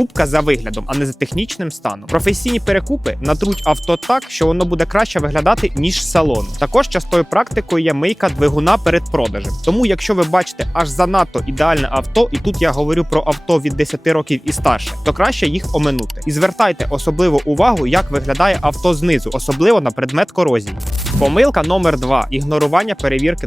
Покупка за виглядом, а не за технічним станом. Професійні перекупи натруть авто так, що воно буде краще виглядати ніж з салону. Також частою практикою є мийка двигуна перед продажем. Тому, якщо ви бачите аж занадто ідеальне авто, і тут я говорю про авто від 10 років і старше, то краще їх оминути. І звертайте особливу увагу, як виглядає авто знизу, особливо на предмет корозії. Помилка номер 2 ігнорування перевірки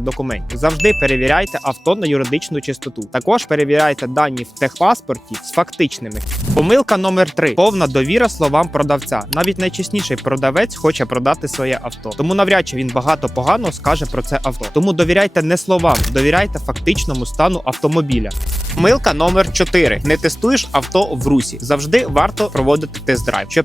документів. Завжди перевіряйте авто на юридичну чистоту. Також перевіряйте дані в техпаспорті з фактичними. Помилка номер 3 повна довіра словам продавця. Навіть найчесніший продавець хоче продати своє авто. Тому навряд чи він багато поганого скаже про це авто. Тому довіряйте не словам, довіряйте фактичному стану автомобіля. Помилка номер 4 Не тестуєш авто в русі. Завжди варто проводити тест-драйв, щоб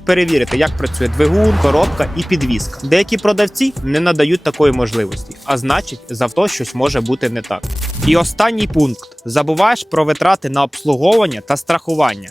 перевірити, як працює двигун, коробка і підвізка. Деякі продавці не надають такої можливості, а значить, з авто щось може бути не так. І останній пункт: забуваєш про витрати на обслуговування та страхування.